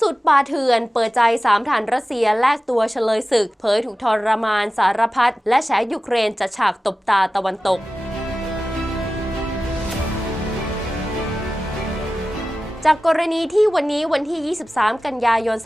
สุดปาเถื่อนเปิดใจสามฐานรัสเซียแลกตัวเฉลยศึก เผยถูกทรมานสารพัดและแฉยูเครนจะฉากตบตาตะวันตก จากกรณีที่วันนี้วันที่ 23 กันยายน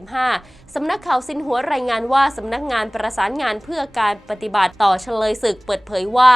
2565 สำนักข่าวซินหัวรายงานว่า สำนักงานประสานงานเพื่อการปฏิบัติต่อเฉลยศึกเปิดเผยว่า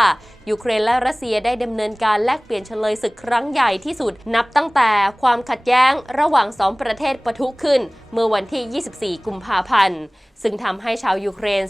ยูเครนและรัสเซียได้ดำเนินการแลกเปลี่ยนเฉลยศึกครั้งใหญ่ที่สุด นับตั้งแต่ความขัดแย้งระหว่างสองประเทศปะทุขึ้น เมื่อวันที่ 24 กุมภาพันธ์ ซึ่งทำให้ชาวยูเครน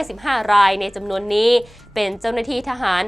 215 รายในจำนวนนี้ เป็นเจ้าหน้าที่ทหาร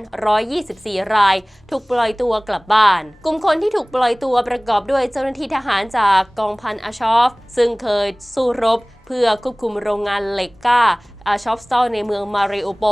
124 ราย ถูกปล่อยตัวกลับบ้าน กลุ่มคนที่ถูกปล่อยตัวประกอบด้วยเจ้าหน้าที่ทหารจากกองพันอาชอฟ ซึ่งเคยสู้รบเพื่อควบคุมโรงงานเหล็กก้าอาชอฟสตอในเมืองมาริโอโป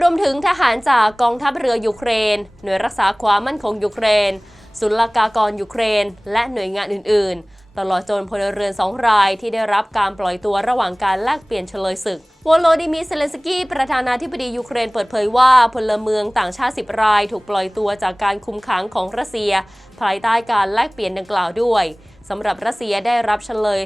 รวมถึงทหารจากกองทัพเรือยูเครน หน่วยรักษาความมั่นคงยูเครน ศุลกากรยูเครน และหน่วยงานอื่น ๆ ตลอดจนพลเรือนสองรายที่ได้รับการปล่อยตัวระหว่างการแลกเปลี่ยนเฉลยศึกวโลดิมีร์เซเลนสกี้ประธานาธิบดียูเครนเปิดเผยว่าพลเมืองต่างชาติ 10 รายถูกปล่อยตัวจากการคุมขังของรัสเซีย ภายใต้การแลกเปลี่ยนดังกล่าวด้วยสำหรับรัสเซียได้รับเฉลย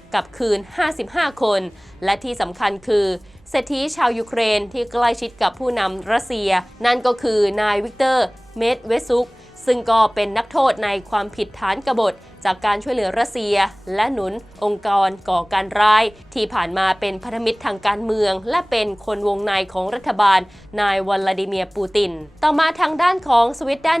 กับคืน 55 คน และที่สำคัญคือเศรษฐีชาวยูเครนที่ใกล้ชิดกับผู้นำรัสเซีย นั่นก็คือนายวิกเตอร์ เมดเวซุก ซึ่งก็เป็นนักโทษในความผิดฐานกบฏ จากการช่วยเหลือรัสเซีย และหนุนองค์กรก่อการร้าย ที่ผ่านมาเป็นพันธมิตรทางการเมือง และเป็นคนวงในของรัฐบาล นายวลาดิเมียร์ปูติน ต่อมาทางด้านของสวิตด้าน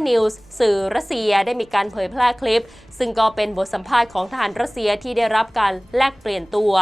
นิวส์สื่อรัสเซียได้มีการเผยแพร่คลิป ซึ่งก็เป็นบทสัมภาษณ์ของทหารรัสเซียที่ได้รับการแลกเปลี่ยนตัว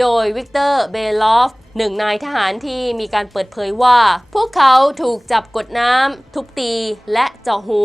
โดยวิกเตอร์เบลอฟหนึ่งนายทหารที่มีการเปิดเผยว่า พวกเขาถูกจับกดน้ำทุบตี และเจาะหู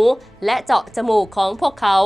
และเจาะจมูกของพวกเขา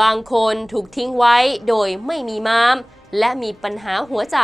บางคนถูกทิ้งไว้โดยไม่มีม้าม และมีปัญหาหัวใจ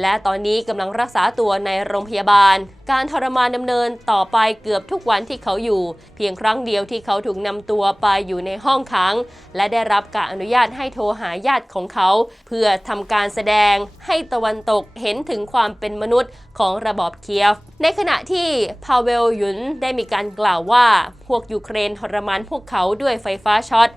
และตอนนี้กำลังรักษาตัวในโรงพยาบาล การทรมานดำเนินต่อไปเกือบทุกวันที่เขาอยู่ เพียงครั้งเดียวที่เขาถูกนำตัวไปอยู่ในห้องขัง และได้รับการอนุญาตให้โทรหาญาติของเขา เพื่อทำการแสดงให้ตะวันตกเห็นถึงความเป็นมนุษย์ของระบอบเคียฟ ในขณะที่พาเวลยุนได้มีการกล่าวว่า พวกยูเครนทรมานพวกเขาด้วยไฟฟ้าช็อต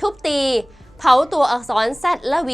ทุบตี เผาตัวอักษร Z และ V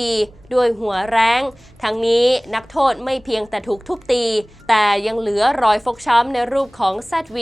ด้วยหัวแรงทั้งนี้นักโทษไม่เพียงแต่ถูกทุบตี แต่ยังเหลือรอยฟกช้ำในรูปของ ZV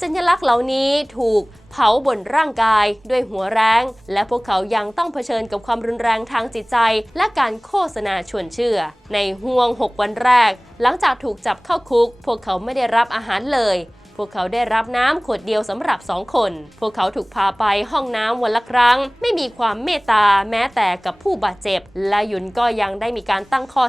สัญลักษณ์เหล่านี้ถูกเผาบนร่างกายด้วยหัวแรง และพวกเขายังต้องเผชิญกับความรุนแรงทางจิตใจ และการโฆษณาชวนเชื่อ ในห่วง 6 วันแรก หลังจากถูกจับเข้าคุก พวกเขาไม่ได้รับอาหารเลย พวกเขาได้รับน้ำขวดเดียวสำหรับสองคน พวกเขาถูกพาไปห้องน้ำวันละครั้ง ไม่มีความเมตตาแม้แต่กับผู้บาดเจ็บ และยุนก็ยังได้มีการตั้งข้อ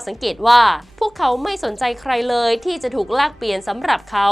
สังเกตว่า พวกเขาไม่สนใจใครเลยที่จะถูกลากเปลี่ยนสำหรับเขา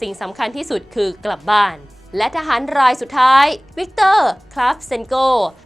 สิ่งสำคัญที่สุดคือกลับบ้าน และทหารรายสุดท้าย วิกเตอร์ คลาฟเซนโก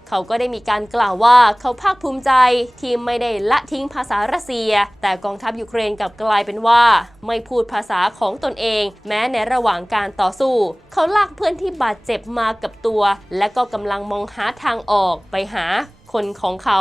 เขาก็ได้มีการกล่าวว่าเขาภาคภูมิใจที่ไม่ได้ละทิ้งภาษารัสเซีย แต่กองทัพยูเครนกลับกลายเป็นว่า ไม่พูดภาษาของตนเอง แม้ในระหว่างการต่อสู้ เขาลากเพื่อนที่บาดเจ็บมากับตัว และก็กำลังมองหาทางออกไปหาคนของเขา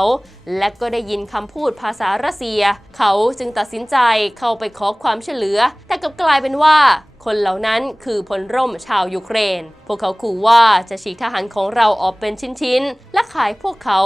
และก็ได้ยินคำพูดภาษารัสเซีย เขาจึงตัดสินใจเข้าไปขอความช่วยเหลือ แต่กลับกลายเป็นว่า คนเหล่านั้นคือพลร่มชาวยูเครน พวกเขาขู่ว่าจะฉีกทหารของเราออกเป็นชิ้นๆ และขายพวกเขา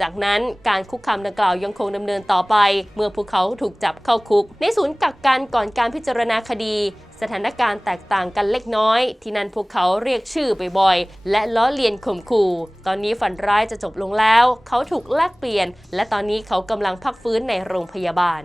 จากนั้นการคุกคามดังกล่าวยังคงดำเนินต่อไป เมื่อพวกเขาถูกจับเข้าคุก ในศูนย์กักกันก่อนการพิจารณาคดี สถานการณ์แตกต่างกันเล็กน้อย ที่นั่นพวกเขาเรียกชื่อบ่อยๆและล้อเลียนข่มขู่ตอนนี้ฝันร้ายจะจบลงแล้ว เขาถูกแลกเปลี่ยน และตอนนี้เขากำลังพักฟื้นในโรงพยาบาล